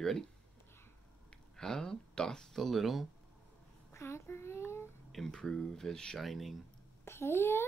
You ready? How doth the little Crocodile? improve his shining? Tail?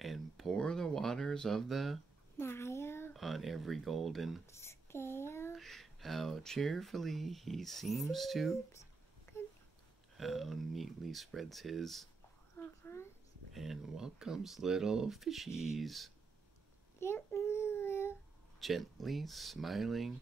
And pour the waters of the Nile? On every golden scale? How cheerfully he seems to how neatly spreads his and welcomes little fishies. Gently gently smiling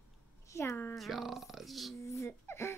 jaws.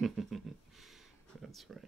That's right.